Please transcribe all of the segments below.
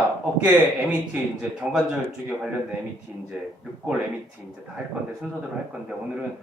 자, 어깨 MET 이제 경관절 쪽에 관련된 MET 이제 늑골 MET 이제 다 할 건데 순서대로 할 건데 오늘은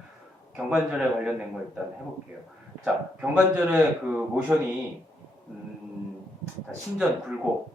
경관절에 관련된 거 일단 해볼게요. 자, 경관절의 그 모션이 음, 자, 신전 굴곡,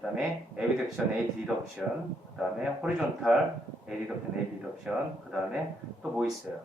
그다음에 에비덕션, 에이 디덕션, 그다음에 호리존탈, 에이 디덕션, 에이 디덕션, 그다음에 또 뭐 있어요?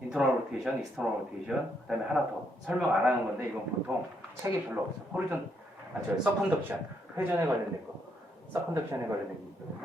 인터널 로테이션, 익스터널 로테이션, 그다음에 하나 더 설명 안 하는 건데 이건 보통 책이 별로 없어. 호리존 아, 저 서컨덕션 회전에 관련된 거, 서컨덕션에 관련된 게 있거든요.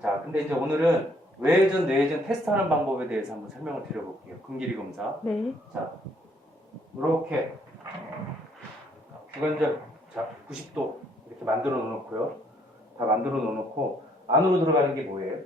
자, 근데 이제 오늘은 외회전, 내회전 테스트하는 방법에 대해서 한번 설명을 드려볼게요. 근길이 검사. 네. 자, 이렇게 주관절 자 90도 이렇게 만들어 놓고요. 다 만들어 놓고 안으로 들어가는 게 뭐예요?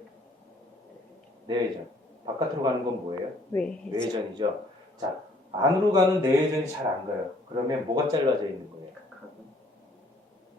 내회전. 바깥으로 가는 건 뭐예요? 왜? 내회전이죠. 자, 안으로 가는 내회전이 잘 안 가요. 그러면 뭐가 잘라져 있는 거예요?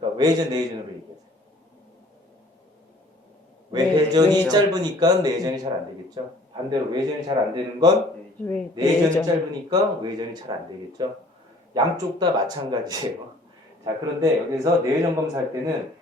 그러니까 외회전, 내회전으로 얘기하세요. 외회전이 외회전. 짧으니까 내회전이 잘 안 되겠죠. 반대로 외회전이 잘 안 되는 건 왜? 내전이 내전. 짧으니까 외전이 잘 안 되겠죠. 양쪽 다 마찬가지예요. 자, 그런데 여기서 내외전 검사할 때는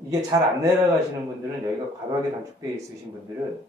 이게 잘 안 내려가시는 분들은 여기가 과도하게 단축되어 있으신 분들은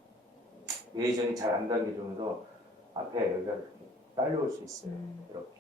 외전이 잘 안 당겨주면서 앞에 여기가 이렇게 딸려올 수 있어요. 음. 이렇게.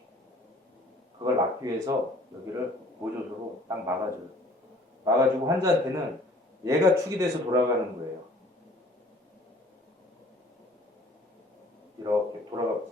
그걸 막기 위해서 여기를 보조소로 딱 막아줘요. 막아주고 환자한테는 얘가 축이 돼서 돌아가는 거예요. 이렇게 돌아가 보세요.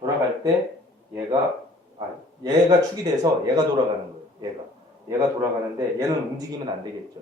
돌아갈 때 얘가 아 얘가 축이 돼서 얘가 돌아가는 거예요. 얘가 얘가 돌아가는데 얘는 움직이면 안 되겠죠.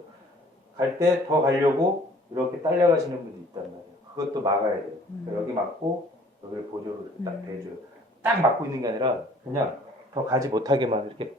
갈 때 더 가려고 이렇게 딸려가시는 분이 있단 말이에요. 그것도 막아야 돼요. 그러니까 음. 여기 막고 여기를 보조로 이렇게 딱 음. 대줘요. 딱 막고 있는 게 아니라 그냥 더 가지 못하게만 이렇게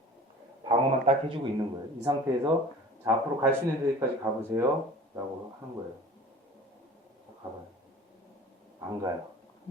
방어만 딱 해주고 있는 거예요. 이 상태에서 자 앞으로 갈 수 있는 데까지 가보세요. 라고 하는 거예요. 자, 가봐요. 안 가요.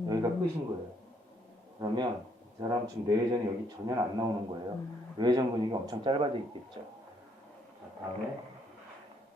여기가 음. 끝인 거예요. 그러면 이 사람 지금 뇌회전이 여기 전혀 안 나오는 거예요. 음. 뇌회전 근육이 엄청 짧아져 있겠죠. 자, 다음에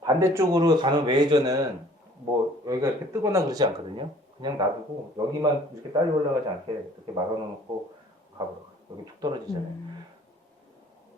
반대쪽으로 가는 외회전은 뭐 여기가 이렇게 뜨거나 그러지 않거든요. 그냥 놔두고 여기만 이렇게 딸려 올라가지 않게 이렇게 막아놓고 가보라. 여기 툭 떨어지잖아요. 음.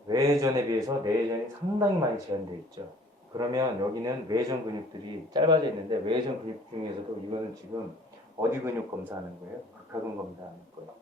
외회전에 비해서 내회전이 상당히 많이 제한되어 있죠. 그러면 여기는 외회전 근육들이 짧아져 있는데 외회전 근육 중에서도 이거는 지금 어디 근육 검사하는 거예요? 극하근 검사하는 거예요.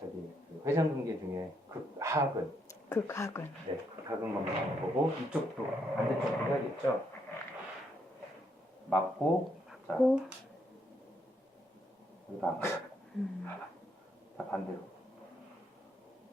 저기 그 회전근개 중에 극하근, 극학은. 네, 극하근 검사하는 거고 이쪽도 반대쪽도 해야겠죠. 맞고 자 고. 여기가 안 가. 음. 자 반대로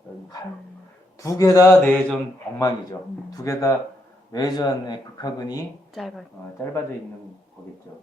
여기 가요. 음. 두개 다 내회전 엉망이죠. 음. 두개 다 외전의 극하근이 짧아. 어, 짧아져 있는 거겠죠.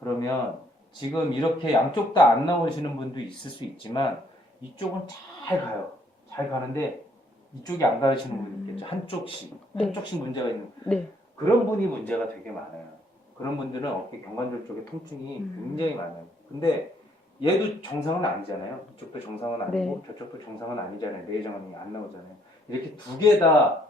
그러면 지금 이렇게 양쪽 다 안 나오시는 분도 있을 수 있지만 이쪽은 잘 가요. 잘 가는데 이쪽이 안 가시는 분이 있겠죠. 한쪽씩 네. 한쪽씩 문제가 있는 네. 그런 분이 문제가 되게 많아요. 그런 분들은 어깨 경관절 쪽에 통증이 음. 굉장히 많아요. 근데 얘도 정상은 아니잖아요. 이쪽도 정상은 아니고 네. 저쪽도 정상은 아니잖아요. 내정이 안 나오잖아요. 이렇게 두 개 다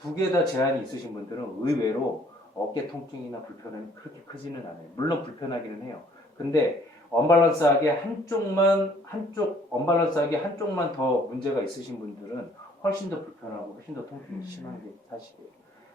두 개 다 제한이 있으신 분들은 의외로 어깨 통증이나 불편함이 그렇게 크지는 않아요. 물론 불편하기는 해요. 근데 언밸런스하게 한쪽만 한쪽 언밸런스하게 한쪽만 더 문제가 있으신 분들은 훨씬 더 불편하고 훨씬 더 통증이 음. 심한 게 사실이에요.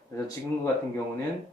그래서 지금 같은 경우는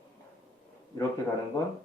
이렇게 가는 건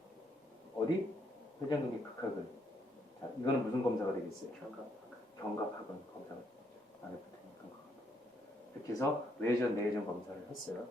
어디? 회전근개 극하근. 자, 이거는 무슨 검사가 되겠어요? 경갑. 경갑하근 검사가. 안에 붙는 경갑. 이렇게 해서 외전, 내전 검사를 했어요.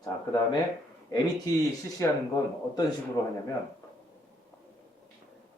자, 그 다음에 MET 실시하는 건 어떤 식으로 하냐면,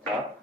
자,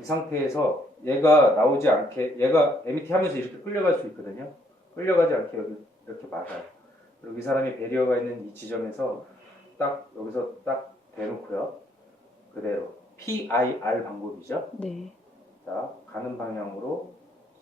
이 상태에서 얘가 나오지 않게, 얘가 MET 하면서 이렇게 끌려갈 수 있거든요. 끌려가지 않게 여기 이렇게 막아요. 그리고 이 사람이 배리어가 있는 이 지점에서 딱 여기서 딱 대놓고요. 그대로 PIR 방법이죠. 네. 자, 가는 방향으로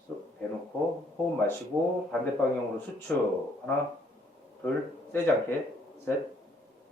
쑥 대놓고 호흡 마시고 반대 방향으로 수축 하나, 둘, 세지 않게 셋,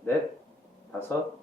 넷, 다섯,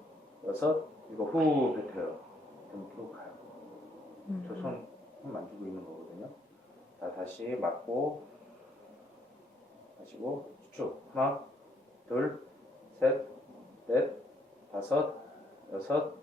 여섯, 이거 후 뱉어요. 그럼 쭉 가요. 음. 저손 만지고 있는 거거든요. 자, 다시 맞고 마시고 수축 하나, 둘, 셋, 넷, 다섯, 여섯,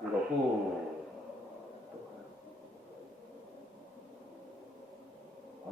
일곱 후.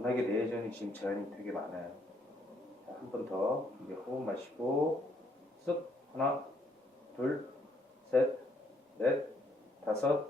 워낙에 내전이 지금 제한이 되게 많아요. 자, 한번 더 이제 호흡 마시고 쓱 하나 둘 셋 넷 다섯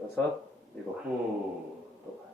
여섯 일곱. 후 또 가요.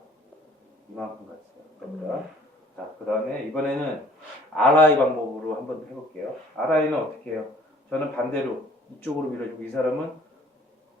이만큼 갔어요. 그러니까. 자그 다음에 이번에는 RI 방법으로 한번 해볼게요. RI는 어떻게 해요? 저는 반대로 이쪽으로 밀어주고 이 사람은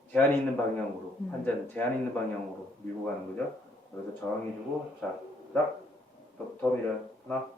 제한 있는 방향으로 음. 환자는 제한 있는 방향으로 밀고 가는 거죠 여기서 저항해주고 자 딱더 더 밀어요 하나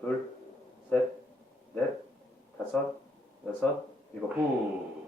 둘 셋, 넷, 다섯, 여섯, 일곱, 후.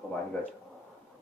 더 많이 가죠.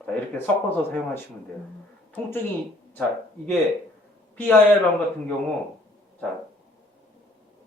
자, 이렇게 섞어서 사용하시면 돼요. 음. 통증이, 자, 이게 PIR방 같은 경우, 자,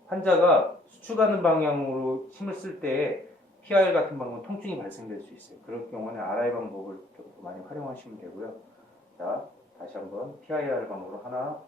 환자가 수축하는 방향으로 힘을 쓸때 PIR 같은 방법은 통증이 발생될 수 있어요. 그럴 경우는 RI 방법을 좀 많이 활용하시면 되고요. 자, 다시 한번 PIR 방법으로 하나,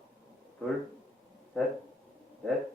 둘, 셋, 넷,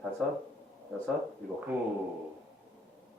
다섯, 여섯, 일곱, 후.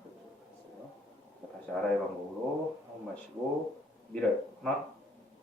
그렇죠. 다시 아라의 방법으로 한 번 마시고 밀어요. 하나,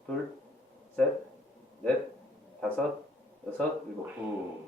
둘, 셋, 넷, 다섯, 여섯, 일곱, 후.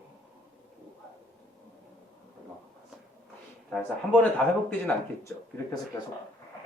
자, 그래서 한 번에 다 회복되진 않겠죠. 이렇게 해서 계속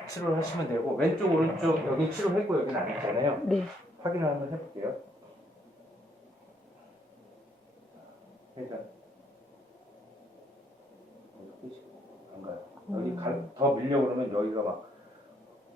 치료를 하시면 되고 왼쪽, 오른쪽 여기 치료했고 여기는 안 했잖아요. 네. 확인을 한번 해볼게요. 회전. 여기 끝이 안 가요. 여기 음. 가, 더 밀려 그러면 여기가 막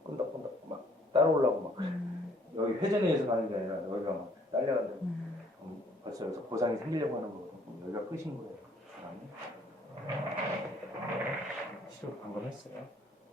끈덕끈덕 막 따라올라고 막 음. 여기 회전에 의해서 가는 게 아니라 여기가 막 딸려간다. 음. 음, 벌써 여기서 보상이 생기려고 하는 거거든요. 여기가 끝인 거예요. 치료 방금 했어요.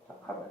자, 가봐요.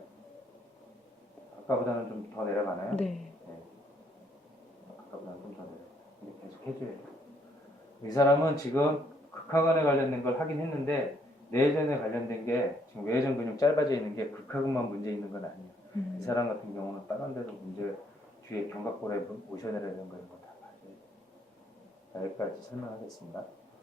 아까보다는 좀 더 내려가나요? 네. 내려. 근데 계속 해줘야 돼요. 이 사람은 지금 극하근에 관련된 걸 하긴 했는데 뇌전에 관련된 게 지금 외전 근육 짧아져 있는 게 극하근만 문제 있는 건 아니에요. 음. 이 사람 같은 경우는 다른 데도 문제 뒤에 견갑골에 모션이라는 거 이런 거다 봐야 돼요. 자, 여기까지 설명하겠습니다.